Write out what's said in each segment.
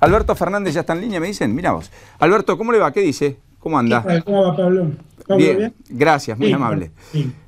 Alberto Fernández ya está en línea, me dicen. Mira vos. Alberto, ¿cómo le va? ¿Qué dice? ¿Cómo anda? ¿Cómo va, Pablo? bien, gracias, muy amable.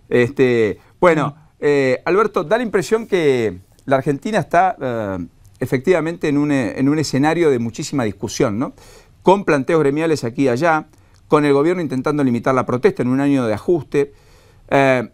Este, bueno, eh, Alberto, da la impresión que la Argentina está eh, efectivamente en un, en un, escenario de muchísima discusión, ¿no? Con planteos gremiales aquí y allá, con el gobierno intentando limitar la protesta en un año de ajuste. Eh,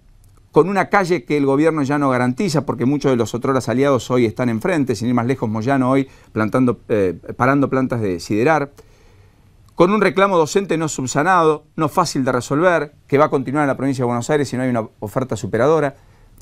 con una calle que el gobierno ya no garantiza, porque muchos de los otros aliados hoy están enfrente, sin ir más lejos, Moyano hoy plantando, eh, parando plantas de siderar, con un reclamo docente no subsanado, no fácil de resolver, que va a continuar en la provincia de Buenos Aires si no hay una oferta superadora.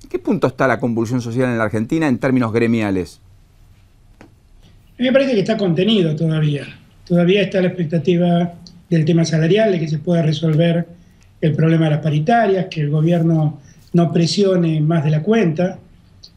¿En qué punto está la convulsión social en la Argentina en términos gremiales? A mí me parece que está contenido todavía. Todavía está la expectativa del tema salarial, de que se pueda resolver el problema de las paritarias, que el gobierno no presione más de la cuenta,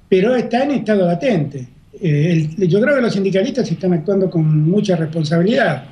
pero está en estado latente. Eh, yo creo que los sindicalistas están actuando con mucha responsabilidad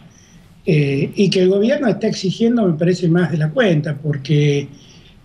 eh, y que el gobierno está exigiendo, me parece, más de la cuenta, porque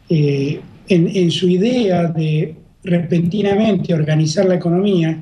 eh, en, su idea de repentinamente organizar la economía,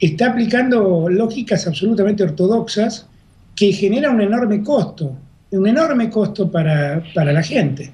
está aplicando lógicas absolutamente ortodoxas que generan un enorme costo, un enorme costo para, para la gente.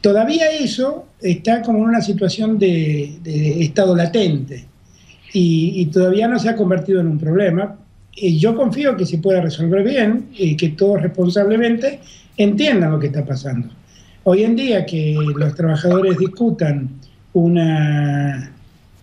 Todavía eso está como en una situación de, estado latente y, todavía no se ha convertido en un problema. Y yo confío que se pueda resolver bien y que todos responsablemente entiendan lo que está pasando. Hoy en día que los trabajadores discutan un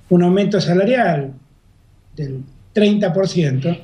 aumento salarial del 30%,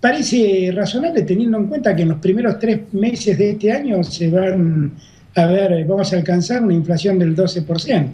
parece razonable teniendo en cuenta que en los primeros tres meses de este año se van a ver, vamos a alcanzar una inflación del 12%.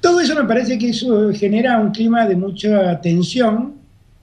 Todo eso me parece que eso genera un clima de mucha tensión,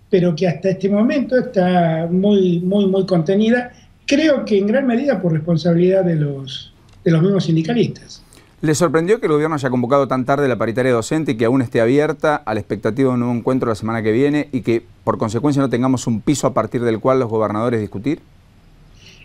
pero que hasta este momento está muy, muy, muy contenida, creo que en gran medida por responsabilidad de los, de los mismos sindicalistas. ¿Le sorprendió que el gobierno haya convocado tan tarde la paritaria docente y que aún esté abierta a la expectativa de un nuevo encuentro la semana que viene y que por consecuencia no tengamos un piso a partir del cual los gobernadores discutir?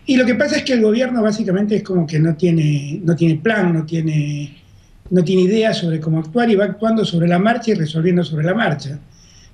Y lo que pasa es que el gobierno básicamente es como que no tiene, no tiene plan, no tiene, no tiene idea sobre cómo actuar y va actuando sobre la marcha y resolviendo sobre la marcha.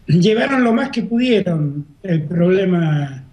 Llevaron lo más que pudieron el problema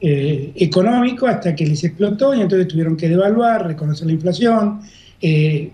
eh, económico hasta que les explotó y entonces tuvieron que devaluar, reconocer la inflación. Eh,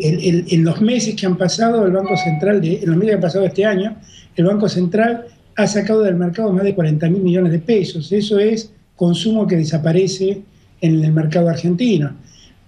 en los meses que han pasado, el Banco Central, de, en los meses que han pasado este año, el Banco Central ha sacado del mercado más de 40 mil millones de pesos. Eso es consumo que desaparece en el mercado argentino.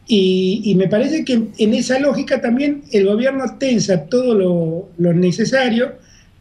Y, me parece que en esa lógica también el gobierno tensa todo lo, necesario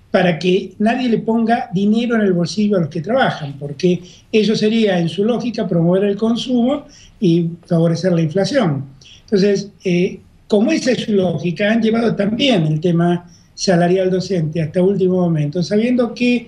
para que nadie le ponga dinero en el bolsillo a los que trabajan, porque eso sería, en su lógica, promover el consumo y favorecer la inflación. Entonces, eh, como esa es su lógica, han llevado también el tema salarial docente hasta último momento, sabiendo que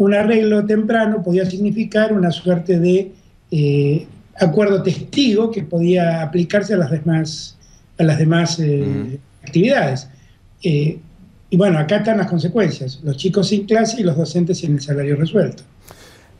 un arreglo temprano podía significar una suerte de eh, acuerdo testigo que podía aplicarse a las demás, a las demás eh, actividades. Eh, y bueno, acá están las consecuencias, los chicos sin clase y los docentes sin el salario resuelto.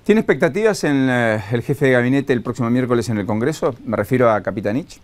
¿Tiene expectativas en el jefe de gabinete el próximo miércoles en el Congreso? Me refiero a Capitanich.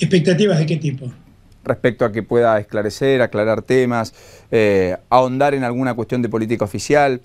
¿Expectativas de qué tipo? Respecto a que pueda esclarecer, aclarar temas, eh, ahondar en alguna cuestión de política oficial.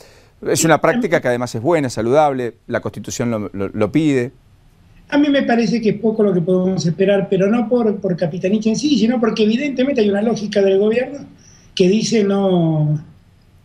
Es una práctica que además es buena, saludable, la Constitución lo, pide. A mí me parece que es poco lo que podemos esperar, pero no por, por Capitanich en sí, sino porque evidentemente hay una lógica del gobierno que dice no,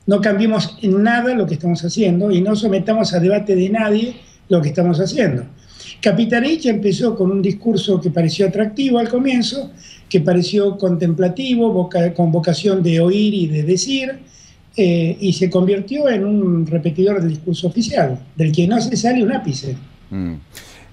no cambiemos en nada lo que estamos haciendo y no sometamos a debate de nadie lo que estamos haciendo. Capitanich empezó con un discurso que pareció atractivo al comienzo, que pareció contemplativo, con vocación de oír y de decir, eh, y se convirtió en un repetidor del discurso oficial, del que no se sale un ápice. Mm.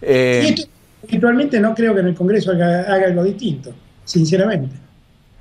Eh, y esto, actualmente no creo que en el Congreso haga, algo distinto, sinceramente.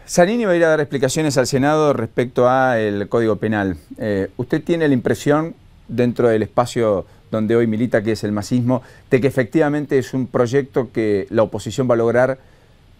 Zanini va a ir a dar explicaciones al Senado respecto al Código Penal. Eh, ¿Usted tiene la impresión, dentro del espacio donde hoy milita, que es el masismo, de que efectivamente es un proyecto que la oposición va a lograr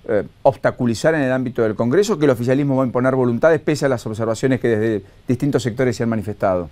eh, obstaculizar en el ámbito del Congreso, que el oficialismo va a imponer voluntades pese a las observaciones que desde distintos sectores se han manifestado?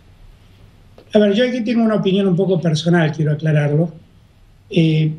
A ver, yo aquí tengo una opinión un poco personal, quiero aclararlo, eh,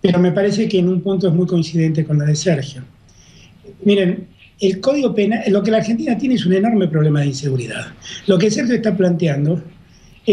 pero me parece que en un punto es muy coincidente con la de Sergio. Miren, el Código Penal, lo que la Argentina tiene es un enorme problema de inseguridad. Lo que Sergio está planteando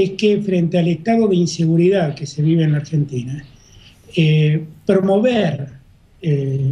es que frente al estado de inseguridad que se vive en la Argentina, eh, promover eh,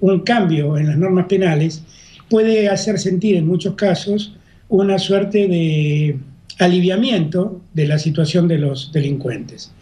un cambio en las normas penales puede hacer sentir en muchos casos una suerte de aliviamiento de la situación de los delincuentes.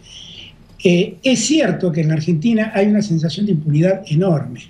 Eh, es cierto que en la Argentina hay una sensación de impunidad enorme.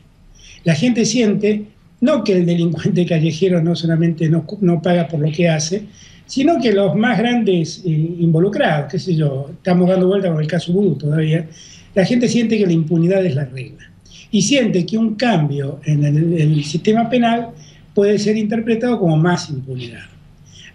La gente siente no que el delincuente callejero no solamente no, paga por lo que hace, sino que los más grandes eh, involucrados, qué sé yo, estamos dando vuelta con el caso Vudú todavía, la gente siente que la impunidad es la regla. Y siente que un cambio en el sistema penal puede ser interpretado como más impunidad.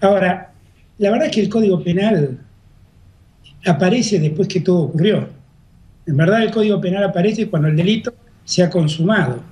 Ahora, la verdad es que el Código Penal aparece después que todo ocurrió. En verdad el Código Penal aparece cuando el delito se ha consumado.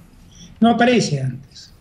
No aparece antes.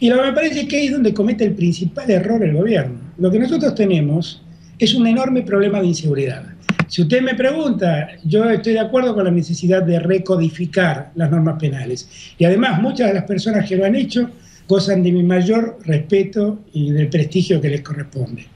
Y lo que me parece que es donde comete el principal error el gobierno. Lo que nosotros tenemos es un enorme problema de inseguridad. Si usted me pregunta, yo estoy de acuerdo con la necesidad de recodificar las normas penales. Y además muchas de las personas que lo han hecho gozan de mi mayor respeto y del prestigio que les corresponde.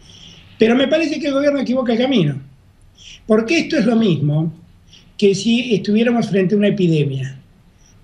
Pero me parece que el gobierno equivoca el camino. Porque esto es lo mismo que si estuviéramos frente a una epidemia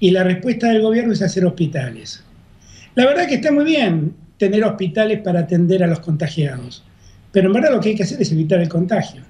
y la respuesta del gobierno es hacer hospitales. La verdad que está muy bien tener hospitales para atender a los contagiados, pero en verdad lo que hay que hacer es evitar el contagio.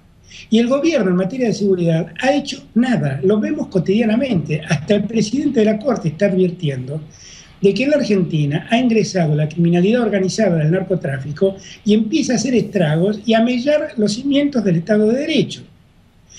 Y el gobierno en materia de seguridad ha hecho nada, lo vemos cotidianamente. Hasta el presidente de la Corte está advirtiendo de que en la Argentina ha ingresado la criminalidad organizada del narcotráfico y empieza a hacer estragos y a mellar los cimientos del Estado de Derecho.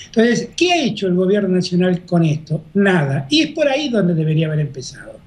Entonces, ¿qué ha hecho el gobierno nacional con esto? Nada. Y es por ahí donde debería haber empezado.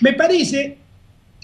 Me parece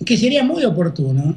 que sería muy oportuno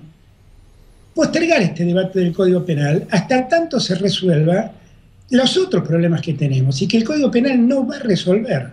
postergar este debate del Código Penal hasta tanto se resuelva los otros problemas que tenemos y que el Código Penal no va a resolver,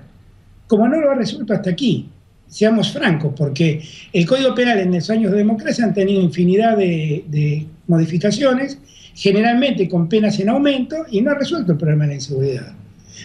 como no lo ha resuelto hasta aquí seamos francos, porque el Código Penal en los años de democracia han tenido infinidad de, modificaciones, generalmente con penas en aumento, y no ha resuelto el problema de la inseguridad.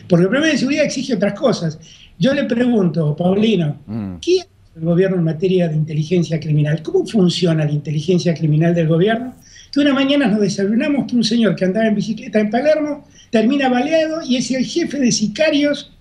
Porque el problema de la inseguridad exige otras cosas. Yo le pregunto, Paulino, mm. ¿qué hace el gobierno en materia de inteligencia criminal? ¿Cómo funciona la inteligencia criminal del gobierno? Que una mañana nos desayunamos que un señor que andaba en bicicleta en Palermo termina baleado y es el jefe de sicarios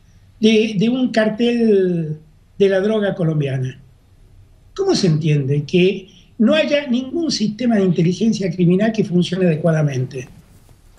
de, de un cartel de la droga colombiana. ¿Cómo se entiende que no haya ningún sistema de inteligencia criminal que funcione adecuadamente?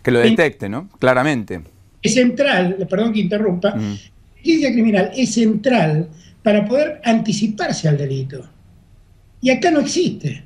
Que lo detecte, ¿no? Claramente. Es central, perdón que interrumpa, mm. la inteligencia criminal es central para poder anticiparse al delito. Y acá no existe.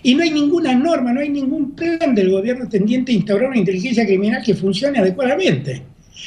Y no hay ninguna norma, no hay ningún plan del gobierno tendiente a instaurar una inteligencia criminal que funcione adecuadamente.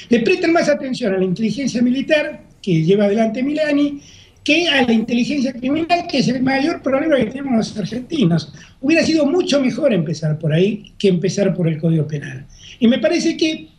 Le prestan más atención a la inteligencia militar que lleva adelante Milani que a la inteligencia criminal, que es el mayor problema que tenemos los argentinos. Hubiera sido mucho mejor empezar por ahí que empezar por el Código Penal. Y me parece que,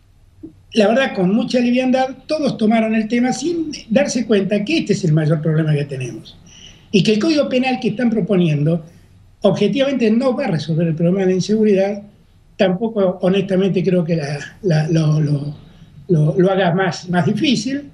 la verdad, con mucha liviandad, todos tomaron el tema sin darse cuenta que este es el mayor problema que tenemos. Y que el Código Penal que están proponiendo, objetivamente no va a resolver el problema de la inseguridad, tampoco honestamente creo que lo, lo, haga más, más difícil,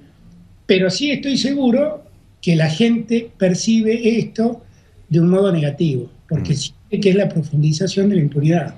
pero sí estoy seguro que la gente percibe esto de un modo negativo, porque mm. siente que es la profundización de la impunidad.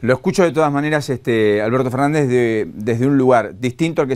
Lo escucho de todas maneras, este, Alberto Fernández, desde un lugar distinto al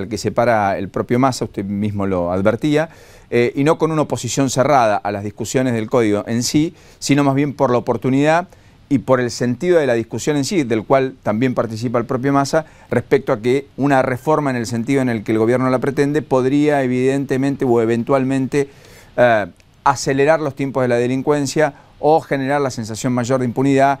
que, separa el propio Massa, usted mismo lo advertía, eh, y no con una oposición cerrada a las discusiones del código en sí, sino más bien por la oportunidad y por el sentido de la discusión en sí, del cual también participa el propio Massa, respecto a que una reforma en el sentido en el que el gobierno la pretende podría evidentemente o eventualmente eh, acelerar los tiempos de la delincuencia o generar la sensación mayor de impunidad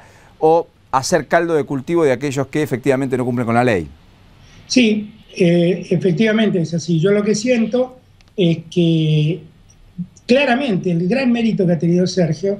o hacer caldo de cultivo de aquellos que efectivamente no cumplen con la ley. Sí, eh, efectivamente es así. Yo lo que siento es que claramente el gran mérito que ha tenido Sergio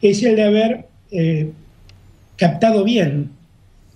es el de haber eh, captado bien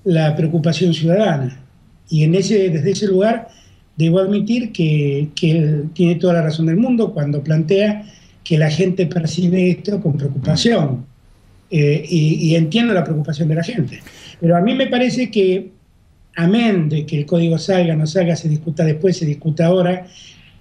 la preocupación ciudadana. Y en ese, desde ese lugar debo admitir que, él tiene toda la razón del mundo cuando plantea que la gente percibe esto con preocupación. Eh, y, entiendo la preocupación de la gente. Pero a mí me parece que, amén de que el código salga, no salga, se discuta después, se discuta ahora,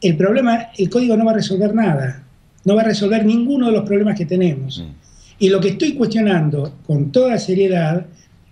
el problema, el código no va a resolver nada, no va a resolver ninguno de los problemas que tenemos. Mm. Y lo que estoy cuestionando con toda seriedad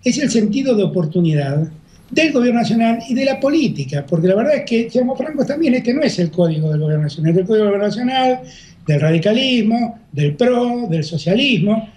es el sentido de oportunidad del gobierno nacional y de la política, porque la verdad es que, seamos francos también, este no es el código del gobierno nacional, es el código del gobierno nacional, del radicalismo, del PRO, del socialismo,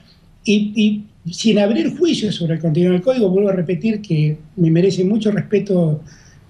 y, sin abrir juicios sobre el contenido del código, vuelvo a repetir que me merece mucho respeto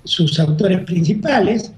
sus autores principales,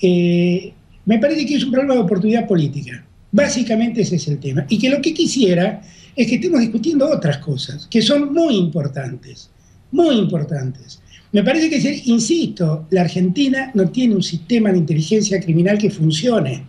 eh, me parece que es un problema de oportunidad política. Básicamente ese es el tema. Y que lo que quisiera es que estemos discutiendo otras cosas, que son muy importantes, muy importantes. Me parece que, insisto, la Argentina no tiene un sistema de inteligencia criminal que funcione.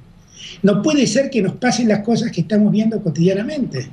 No puede ser que nos pasen las cosas que estamos viendo cotidianamente.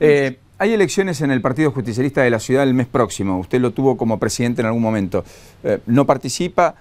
Eh, hay elecciones en el Partido Justicialista de la Ciudad el mes próximo. Usted lo tuvo como presidente en algún momento. Eh, ¿No participa?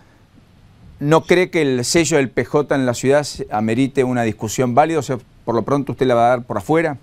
¿No cree que el sello del PJ en la ciudad amerite una discusión válida? O sea, por lo pronto usted la va a dar por afuera.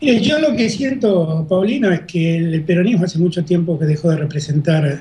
yo lo que siento, Paulino, es que el peronismo hace mucho tiempo que dejó de representar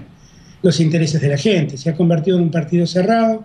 los intereses de la gente. Se ha convertido en un partido cerrado.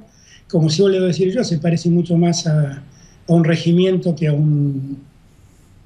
Como suelo decir yo, se parece mucho más a, un regimiento que a un,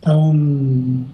a un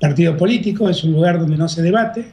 partido político. Es un lugar donde no se debate,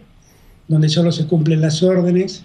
donde solo se cumplen las órdenes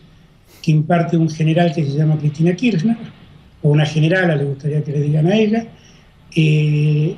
que imparte un general que se llama Cristina Kirchner, o una generala, le gustaría que le digan a ella, eh,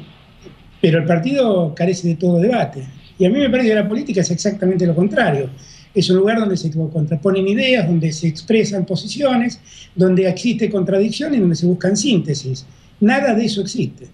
pero el partido carece de todo debate. Y a mí me parece que la política es exactamente lo contrario. Es un lugar donde se contraponen ideas, donde se expresan posiciones, donde existe contradicción y donde se buscan síntesis. Nada de eso existe.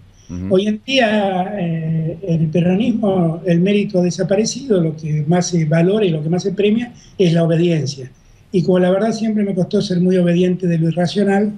Hoy en día, eh, el peronismo, el mérito ha desaparecido, lo que más se valora y lo que más se premia es la obediencia y como la verdad siempre me costó ser muy obediente de lo irracional,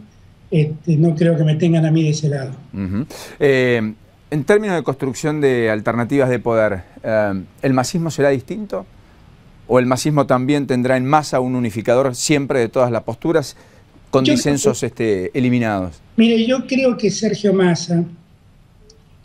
este, no creo que me tengan a mí de ese lado. Eh, en términos de construcción de alternativas de poder, eh, ¿el masismo será distinto? ¿O el masismo también tendrá en masa un unificador siempre de todas las posturas con disensos este, eliminados? Mire, yo creo que Sergio Massa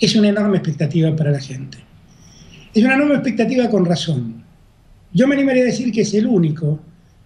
es una enorme expectativa para la gente. Es una enorme expectativa con razón. Yo me animaría a decir que es el único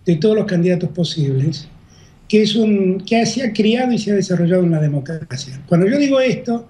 de todos los candidatos posibles, que, es un, que se ha criado y se ha desarrollado una democracia. Cuando yo digo esto,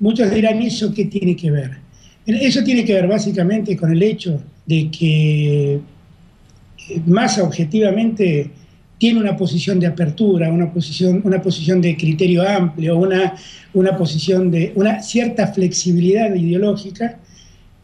muchos dirán, ¿eso qué tiene que ver? Eso tiene que ver básicamente con el hecho de que eh, Massa objetivamente tiene una posición de apertura, una posición, una posición de criterio amplio, una, una posición de una cierta flexibilidad ideológica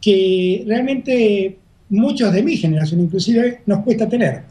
que realmente muchos de mi generación inclusive nos cuesta tener.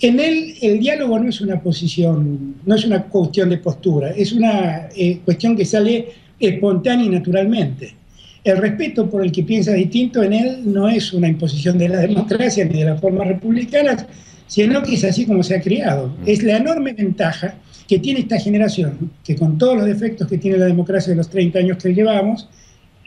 En él el diálogo no es una posición, no es una cuestión de postura, es una eh, cuestión que sale espontánea y naturalmente. El respeto por el que piensa distinto en él no es una imposición de la democracia ni de las formas republicanas, sino que es así como se ha criado. Mm. Es la enorme ventaja que tiene esta generación, que con todos los defectos que tiene la democracia de los 30 años que llevamos,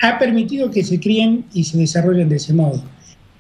ha permitido que se críen y se desarrollen de ese modo.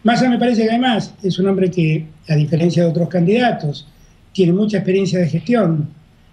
Massa me parece que además es un hombre que, a diferencia de otros candidatos, tiene mucha experiencia de gestión,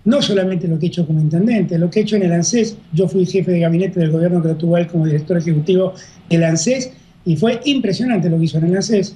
no solamente lo que he hecho como intendente, lo que he hecho en el ANSES, yo fui jefe de gabinete del gobierno que lo tuvo él como director ejecutivo del ANSES y fue impresionante lo que hizo en el ANSES.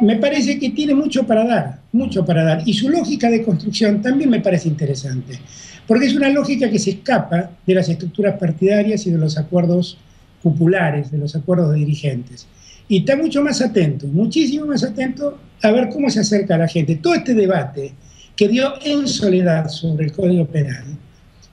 Me parece que tiene mucho para dar, mucho para dar. Y su lógica de construcción también me parece interesante, porque es una lógica que se escapa de las estructuras partidarias y de los acuerdos populares, de los acuerdos de dirigentes y está mucho más atento, muchísimo más atento a ver cómo se acerca a la gente. Todo este debate que dio en soledad sobre el Código Penal,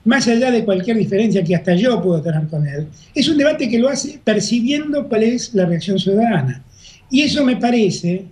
más allá de cualquier diferencia que hasta yo puedo tener con él, es un debate que lo hace percibiendo cuál es la reacción ciudadana. Y eso me parece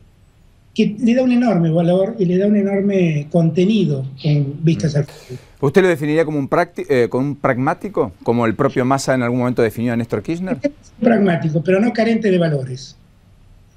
que le da un enorme valor y le da un enorme contenido con vistas al futuro. ¿Usted lo definiría como un, eh, como un pragmático, como el propio Massa en algún momento definió a Néstor Kirchner? Pragmático, pero no carente de valores.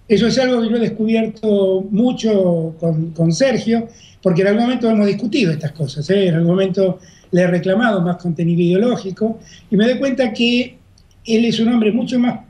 Eso es algo que yo he descubierto mucho con, Sergio, porque en algún momento hemos discutido estas cosas. ¿eh? En algún momento le he reclamado más contenido ideológico y me doy cuenta que él es un hombre mucho más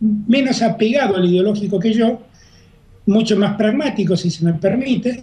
menos apegado al ideológico que yo, mucho más pragmático, si se me permite,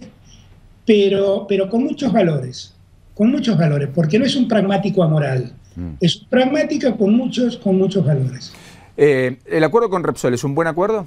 pero, pero con muchos valores, con muchos valores, porque no es un pragmático amoral, mm. es un pragmático con muchos, con muchos valores. Eh, ¿El acuerdo con Repsol es un buen acuerdo?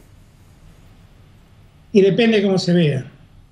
Y depende cómo se vea,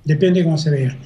depende cómo se vea.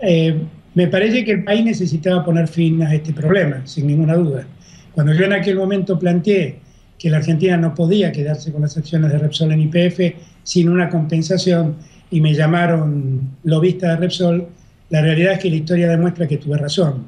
Eh, me parece que el país necesitaba poner fin a este problema, sin ninguna duda. Cuando yo en aquel momento planteé que la Argentina no podía quedarse con las acciones de Repsol en IPF sin una compensación y me llamaron lobista de Repsol, la realidad es que la historia demuestra que tuve razón.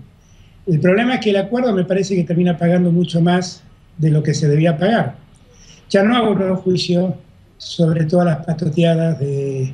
El problema es que el acuerdo me parece que termina pagando mucho más de lo que se debía pagar. Ya no hago un juicio sobre todas las patoteadas de,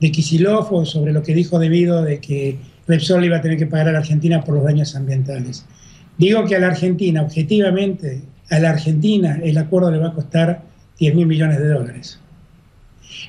de Kisilov o sobre lo que dijo debido de que Repsol iba a tener que pagar a la Argentina por los daños ambientales. Digo que a la Argentina, objetivamente, a la Argentina el acuerdo le va a costar 10 mil millones de dólares.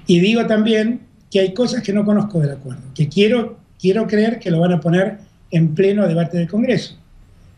Y digo también que hay cosas que no conozco del acuerdo, que quiero, quiero creer que lo van a poner en pleno debate del Congreso,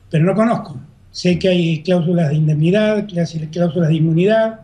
pero no conozco. Sé que hay cláusulas de indemnidad, cláusulas de inmunidad,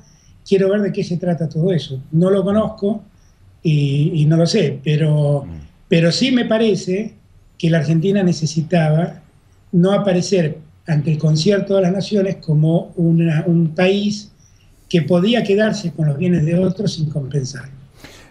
quiero ver de qué se trata todo eso. No lo conozco y, no lo sé, pero, pero sí me parece que la Argentina necesitaba no aparecer ante el concierto de las naciones como un país que podía quedarse con los bienes de otros sin compensar.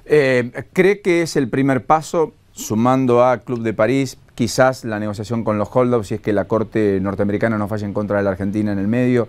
Eh, ¿Cree que es el primer paso, sumando a Club de París, quizás la negociación con los holdouts, si es que la Corte norteamericana no falla en contra de la Argentina en el medio,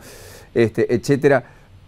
este, etcétera,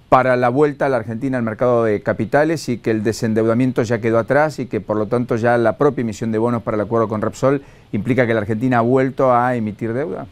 para la vuelta a la Argentina al mercado de capitales y que el desendeudamiento ya quedó atrás y que por lo tanto ya la propia emisión de bonos para el acuerdo con Repsol implica que la Argentina ha vuelto a emitir deuda?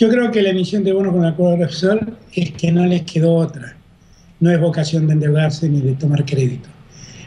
Yo creo que la emisión de bonos con acuerdo de Repsol es que no les quedó otra. No es vocación de endeudarse ni de tomar crédito.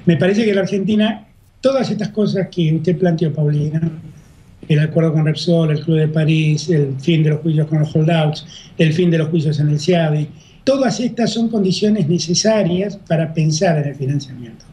Me parece que la Argentina, todas estas cosas que usted planteó, Paulina, el acuerdo con Repsol, el Club de París, el fin de los juicios con los holdouts, el fin de los juicios en el CIADI, todas estas son condiciones necesarias para pensar en el financiamiento.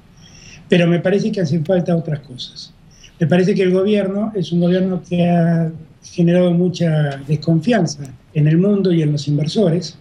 Pero me parece que hacen falta otras cosas. Me parece que el gobierno es un gobierno que ha generado mucha desconfianza en el mundo y en los inversores.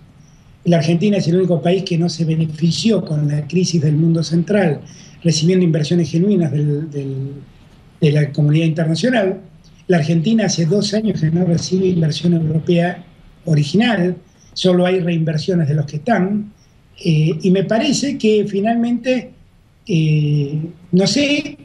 La Argentina es el único país que no se benefició con la crisis del mundo central, recibiendo inversiones genuinas de la comunidad internacional. La Argentina hace dos años que no recibe inversión europea original, solo hay reinversiones de los que están. Eh, y me parece que finalmente, eh, no sé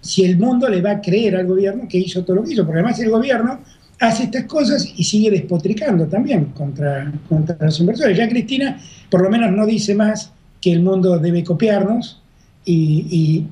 si el mundo le va a creer al gobierno que hizo todo lo que hizo, porque además el gobierno hace estas cosas y sigue despotricando también contra, contra los inversores. Ya Cristina por lo menos no dice más que el mundo debe copiarnos y,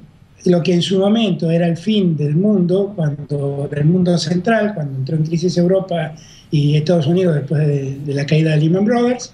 lo que en su momento era el fin del mundo, cuando del mundo central, cuando entró en crisis Europa y Estados Unidos después de, la caída de Lehman Brothers,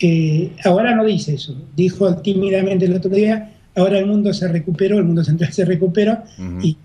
eh, ahora no dice eso. Dijo tímidamente el otro día, ahora el mundo se recuperó, el mundo central se recuperó y,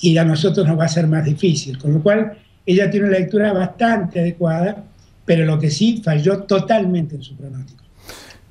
y, a nosotros nos va a ser más difícil. Con lo cual, ella tiene una lectura bastante adecuada, pero lo que sí falló totalmente en su pronóstico.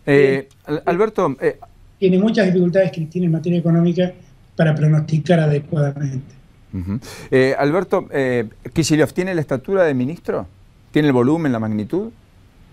Eh, Alberto... Eh, tiene muchas dificultades Cristina en materia económica para pronosticar adecuadamente. Eh, Alberto, eh, ¿tiene la estatura de ministro? ¿Tiene el volumen, la magnitud?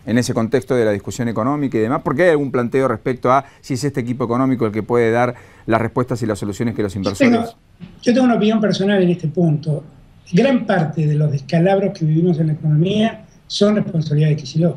En ese contexto de la discusión económica y demás? porque hay algún planteo respecto a si es este equipo económico el que puede dar las respuestas y las soluciones que los inversores? Yo tengo, una opinión personal en este punto. Gran parte de los descalabros que vivimos en la economía son responsabilidad de Kisilov.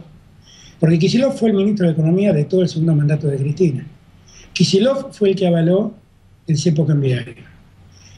Porque Kisilov fue el ministro de Economía de todo el segundo mandato de Cristina. Kisilov fue el que avaló el cepo cambiario.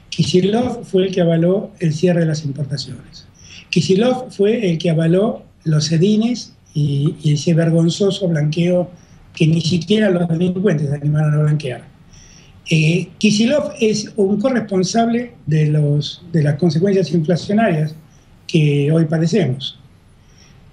Kisilov fue el que avaló el cierre de las importaciones. Kisilov fue el que avaló los edines y, ese vergonzoso blanqueo que ni siquiera los delincuentes se animaron a blanquear. Eh, Kisilov es un corresponsable de, los, de las consecuencias inflacionarias que hoy padecemos.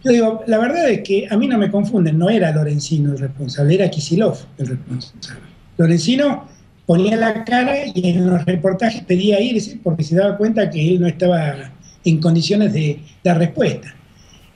Yo digo, la verdad es que a mí no me confunden, no era Lorenzino el responsable, era Kisilov el responsable. Lorenzino ponía la cara y en los reportajes pedía irse porque se daba cuenta que él no estaba en condiciones de dar respuesta.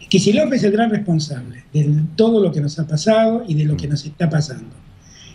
Kicillof es el gran responsable de todo lo que nos ha pasado y de lo que nos está pasando.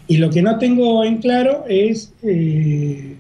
Y lo que no tengo en claro es, eh,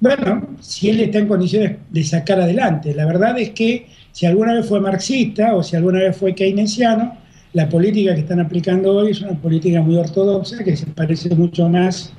bueno, si él está en condiciones de sacar adelante. La verdad es que si alguna vez fue marxista o si alguna vez fue keynesiano, la política que están aplicando hoy es una política muy ortodoxa que se parece mucho más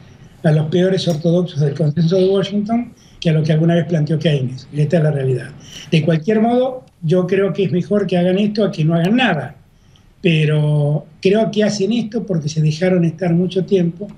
a los peores ortodoxos del consenso de Washington que a lo que alguna vez planteó Keynes. Y esta es la realidad. De cualquier modo, yo creo que es mejor que hagan esto a que no hagan nada. Pero creo que hacen esto porque se dejaron estar mucho tiempo.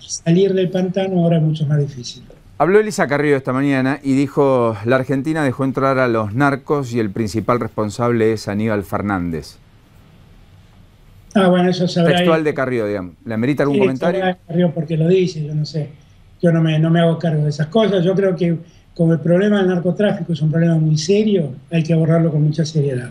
Salir del pantano ahora es mucho más difícil. Habló Elisa Carrillo esta mañana y dijo, la Argentina dejó entrar a los narcos y el principal responsable es Aníbal Fernández. Ah, bueno, eso sabrá. Textual de Carrió, digamos. ¿Le amerita algún comentario? Carrió porque lo dice, yo no sé. Yo no me, no me hago cargo de esas cosas. Yo creo que como el problema del narcotráfico es un problema muy serio, hay que abordarlo con mucha seriedad.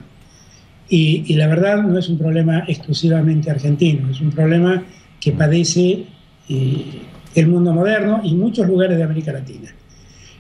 Y, la verdad no es un problema exclusivamente argentino, es un problema que padece eh, el mundo moderno y muchos lugares de América Latina.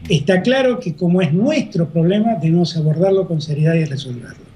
Está claro que como es nuestro problema, debemos abordarlo con seriedad y resolverlo.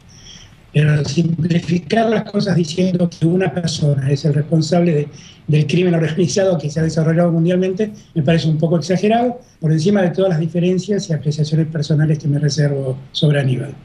Pero simplificar las cosas diciendo que una persona es el responsable del crimen organizado que se ha desarrollado mundialmente me parece un poco exagerado, por encima de todas las diferencias y apreciaciones personales que me reservo sobre Aníbal.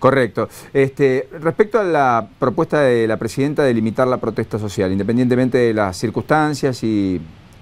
Correcto. Este, respecto a la propuesta de la presidenta de limitar la protesta social, independientemente de las circunstancias y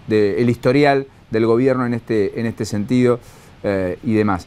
del historial del gobierno en este, en este sentido eh, y demás,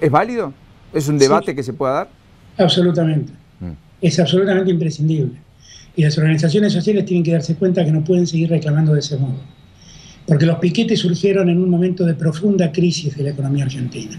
¿es válido? ¿Es un debate que se pueda dar? Absolutamente es absolutamente imprescindible. Y las organizaciones sociales tienen que darse cuenta que no pueden seguir reclamando de ese modo. Porque los piquetes surgieron en un momento de profunda crisis de la economía argentina,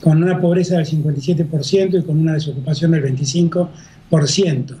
con una pobreza del 57% y con una desocupación del 25%.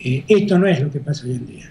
Eh, esto no es lo que pasa hoy en día.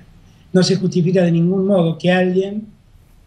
No se justifica de ningún modo que alguien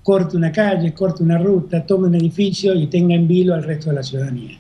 corte una calle, corte una ruta, tome un edificio y tenga en vilo al resto de la ciudadanía.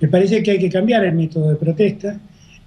Me parece que hay que cambiar el método de protesta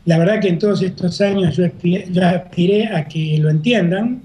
la verdad que en todos estos años yo, aspiré a que lo entiendan,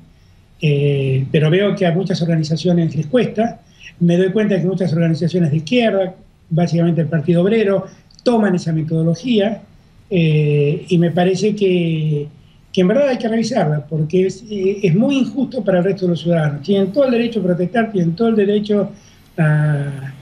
eh, pero veo que a muchas organizaciones les cuesta. Me doy cuenta que muchas organizaciones de izquierda, básicamente el Partido Obrero, toman esa metodología eh, y me parece que, en verdad hay que revisarla porque eh, es, muy injusto para el resto de los ciudadanos. Tienen todo el derecho a protestar, tienen todo el derecho a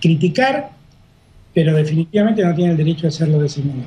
criticar, pero definitivamente no tienen el derecho a hacerlo de ese modo.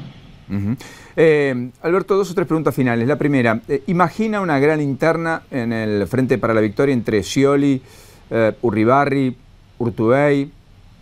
Eh, Alberto, dos o tres preguntas finales. La primera, eh, imagina una gran interna en el Frente para la Victoria entre Scioli, eh, Urribarri, Urtubey,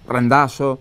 Randazo,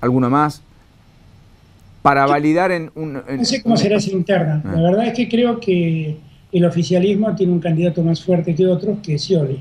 alguno más, para validar en un... no sé cómo será esa interna. La ah. verdad es que creo que el oficialismo tiene un candidato más fuerte que otros, que Scioli.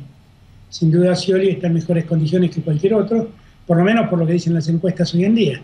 Sin duda Scioli está en mejores condiciones que cualquier otro, por lo menos por lo que dicen las encuestas hoy en día.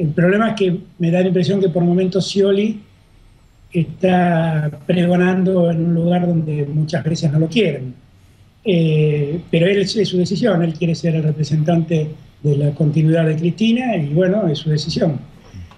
El problema es que me da la impresión que por momentos Scioli está pregonando en un lugar donde muchas veces no lo quieren. Eh, pero él es su decisión, él quiere ser el representante de la continuidad de Cristina y bueno, es su decisión.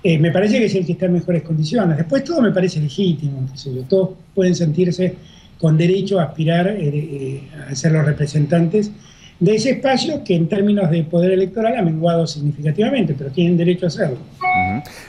Eh, me parece que es el que está en mejores condiciones. Después todo me parece legítimo, todos pueden sentirse con derecho a aspirar eh, a ser los representantes de ese espacio que en términos de poder electoral ha menguado significativamente, pero tienen derecho a hacerlo.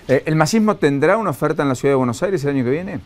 Eh, ¿El masismo tendrá una oferta en la ciudad de Buenos Aires el año que viene?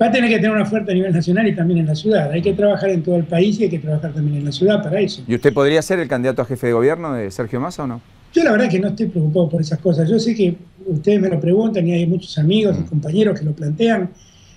Va a tener que tener una oferta a nivel nacional y también en la ciudad. Hay que trabajar en todo el país y hay que trabajar también en la ciudad para eso. ¿Y usted podría ser el candidato a jefe de gobierno de Sergio Massa o no? Yo la verdad que no estoy preocupado por esas cosas. Yo sé que ustedes me lo preguntan y hay muchos amigos y compañeros que lo plantean.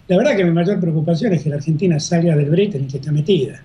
La verdad que mi mayor preocupación es que la Argentina salga del brete en el que está metida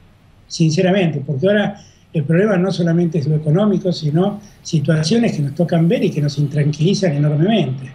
sinceramente, porque ahora el problema no solamente es lo económico, sino situaciones que nos tocan ver y que nos intranquilizan enormemente.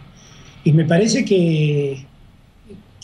Y me parece que,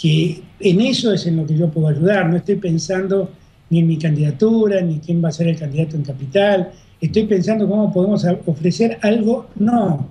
que en eso es en lo que yo puedo ayudar. No estoy pensando ni en mi candidatura, ni quién va a ser el candidato en capital. Estoy pensando cómo podemos ofrecer algo, no,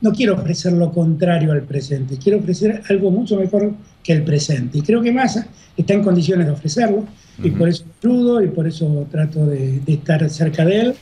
no quiero ofrecer lo contrario al presente, quiero ofrecer algo mucho mejor que el presente. Y creo que Massa está en condiciones de ofrecerlo, y por eso ayudo y por eso trato de, estar cerca de él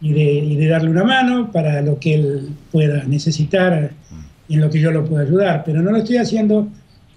y de, darle una mano para lo que él pueda necesitar y en lo que yo lo pueda ayudar. Pero no lo estoy haciendo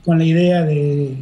con la idea de,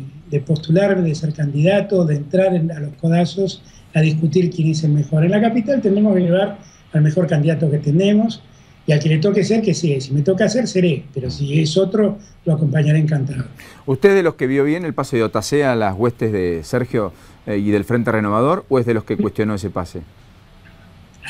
postularme, de ser candidato, de entrar a los codazos a discutir quién es el mejor. En la capital tenemos que llevar al mejor candidato que tenemos y al que le toque ser, que sí, Si me toca ser, seré. Pero si es otro, lo acompañaré encantado. ¿Usted de los que vio bien el paso de Otacea a las huestes de Sergio eh, y del Frente Renovador o es de los que cuestionó ese pase?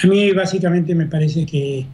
A mí básicamente me parece que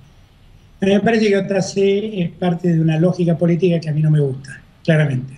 me parece que Otacea es parte de una lógica política que a mí no me gusta, claramente.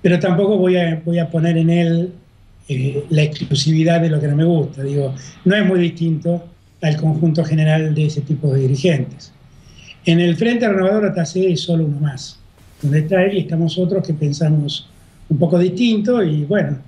Pero tampoco voy a, voy a poner en él eh, la exclusividad de lo que no me gusta. Digo, no es muy distinto al conjunto general de ese tipo de dirigentes. En el Frente Renovador Atacé es solo uno más, donde está él y estamos otros que pensamos un poco distinto y bueno,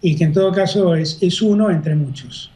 y que en todo caso es, es uno entre muchos.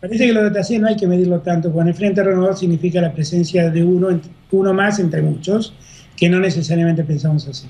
Parece que lo de Atacé no hay que medirlo tanto, porque en el Frente Renovador significa la presencia de uno, uno más entre muchos, que no necesariamente pensamos así.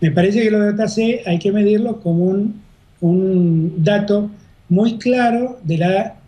Me parece que lo de C hay que medirlo como un, un dato muy claro de la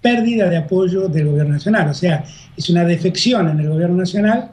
pérdida de apoyo del gobierno nacional. O sea, es una defección en el gobierno nacional.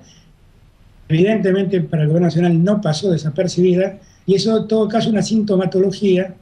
Evidentemente para el gobierno nacional no pasó desapercibida y eso en todo caso es una sintomatología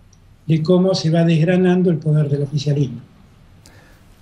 de cómo se va desgranando el poder del oficialismo.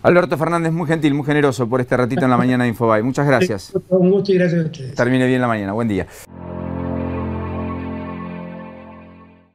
Alberto Fernández, muy gentil, muy generoso por este ratito en la mañana de Infobay. Muchas gracias. Un gusto y gracias a ustedes. Termine bien la mañana. Buen día.